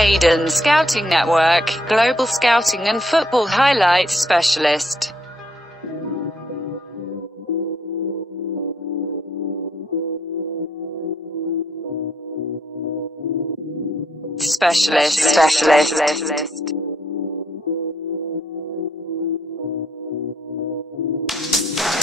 Aiden, Scouting Network, Global Scouting and Football Highlights Specialist. Specialist. Specialist. Specialist.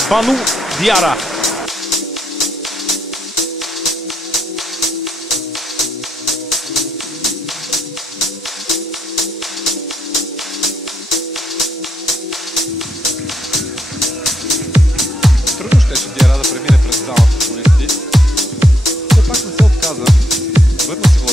Banu Diara.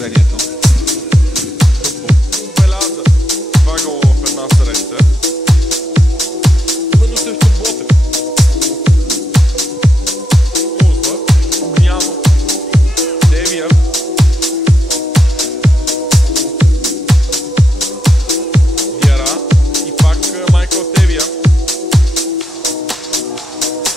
gariato.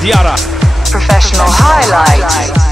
Diara. Professional highlights.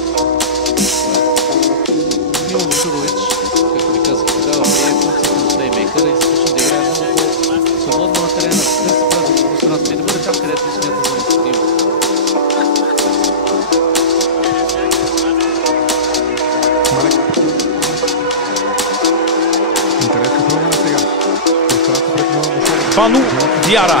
Пану Диара.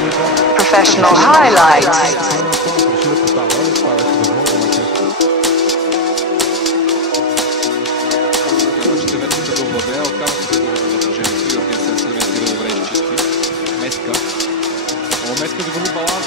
Professional highlights. Меска загуби баланс,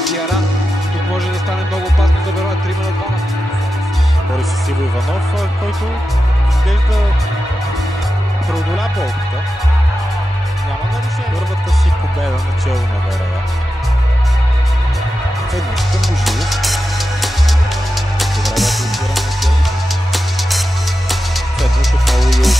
Тук може да стане много опасно за Вероя 3 на 2. Бори Иванов, който изглежда преодоля болката.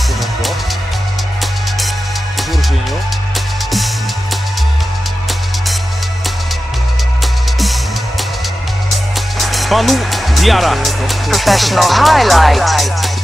secondo Virginio Panu Diara. Professional Highlights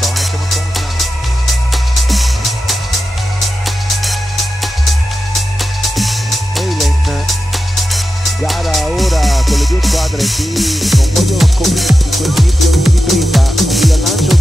gara ora con le due squadre che non vogliono scoprire quel video di prima il lancio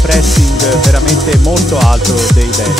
pressing veramente molto alto dei Dead.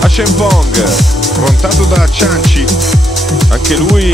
A Shen Shenpong, affrontato da Cianci, anche lui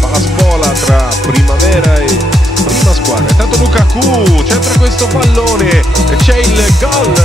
fa la spola tra primavera e prima squadra. Intanto Lukaku centra questo pallone e c'è il gol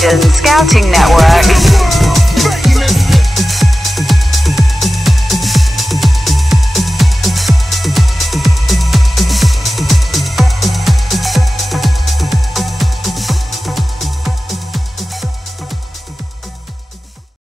Maiden Scouting Network.